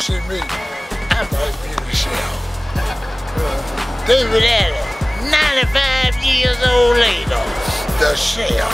see me, I might be. Uh, David Allen, 95 years old later, the shell.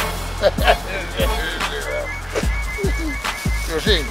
you see,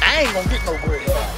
I ain't gonna get no gray hair.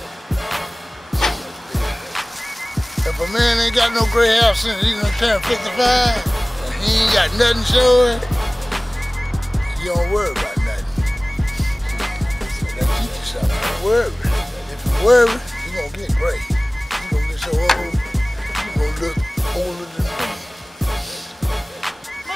If a man ain't got no gray hair since he done turned 55, and he ain't got nothing showing, you don't worry about nothing. So that teach you something. Don't worry. If you worry, you gonna get gray. You gonna get so old, you gonna look older than me.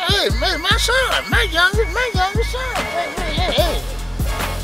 Hey, man, my son, my youngest, my youngest son. Hey, hey, hey.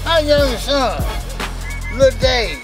My youngest son, little Dave,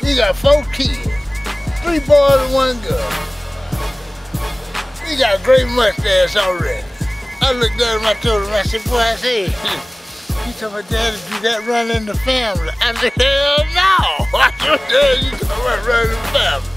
he got four kids. Three boys and one girl. He got a great mustache already. I looked at I told him, I said, boy, I said, you tell my daddy do that run in the family. I said, hell no. I said, dad, you talking about run in the family.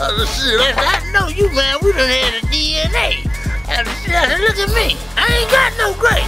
I said, shit, I, said, I know you, man. We done had a DNA. I said, I said, look at me. I ain't got no gray.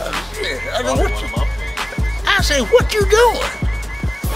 I said, I said, what you, I said, what you doing?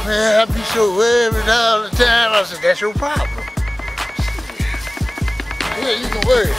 Man, I be so worried all the time. I said, that's your problem. Yeah, you can worry.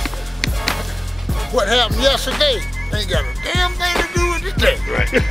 What happened yesterday ain't got a damn thing to do with today. Right. if,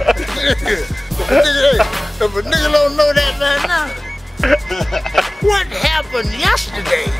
a nigga, hey, if a nigga don't know that right now, what happened yesterday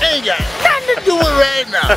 ain't got nothing to do with right now.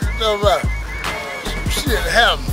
You know about shit happened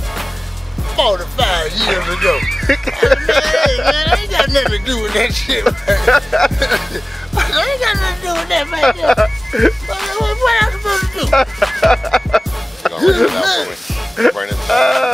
45 years ago. hey, man, I ain't got nothing to do with that shit, man. I ain't got nothing to do with that, man. Uh,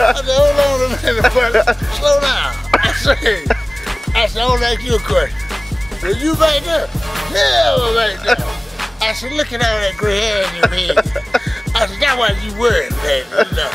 said, hold on a minute, buddy. Slow down. I said, I said, I want to ask you a question. Were you back there? Yeah, I was back there. I said, look at all that gray hair in your head. I said, that's why you worried, man. You know.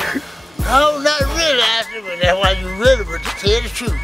No, not really. I said, but that's why you really, but to tell the truth.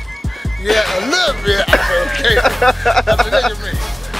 Yeah, a little bit. I said, okay. I said, look at me.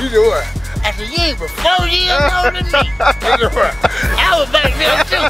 You know what? I said, you ain't but four years older than me. Look at what? I was back there too.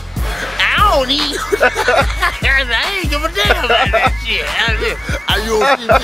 I don't eat. I said, ain't give a damn about that shit. I said, I, you, don't see me,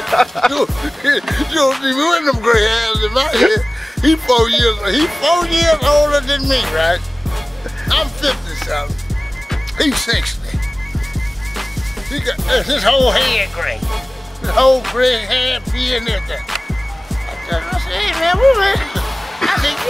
you, you don't see me with them gray hairs in my head. He four years, he four years older than me, right? I'm 50 something. He's 60. He got his whole head gray. His whole gray hair, beard, and everything. I I said, hey man, what man?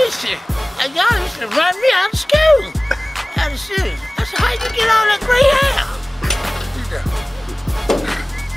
Said, this y'all used to run me out of school. Out of school. I said, how'd you get all that gray hair?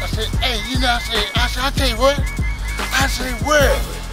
I said, hey, you know, I said, I said, I tell you what. I said, worry.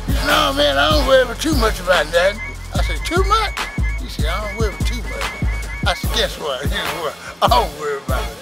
He said, no man, I don't worry too much about that. I said, too much? He said, I don't worry too much. I said, guess what? He said, what? I don't worry about it.